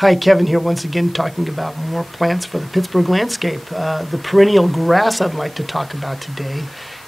Hi, Kevin here once again talking about more plants for the Pittsburgh landscape. Uh, the perennial grass I'd like to talk about today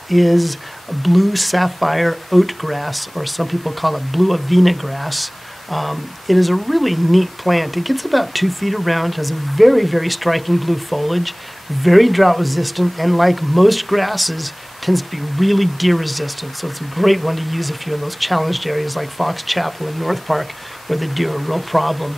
is blue sapphire oat grass, or some people call it blue avena grass. Um, it is a really neat plant. It gets about two feet around, has a very, very striking blue foliage, very drought resistant, and like most grasses, tends to be really deer resistant. So it's a great one to use if you're in those challenged areas like Fox Chapel and North Park where the deer are a real problem.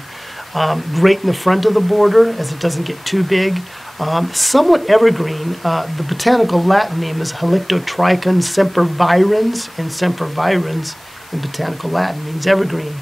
Um, great in the front of the border as it doesn't get too big. Um, somewhat evergreen. Uh, the botanical Latin name is Helictotrichon sempervirens, and sempervirens in botanical Latin means evergreen.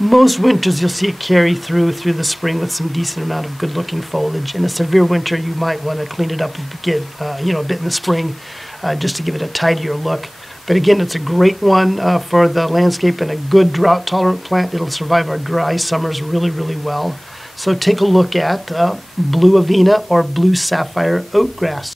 Most winters you'll see it carry through through the spring with some decent amount of good-looking foliage. In a severe winter, you might want to clean it up and get uh, you know a bit in the spring, uh, just to give it a tidier look. But again, it's a great one uh, for the landscape and a good drought-tolerant plant. It'll survive our dry summers really, really well. So take a look at uh, blue avena or blue sapphire oat grass.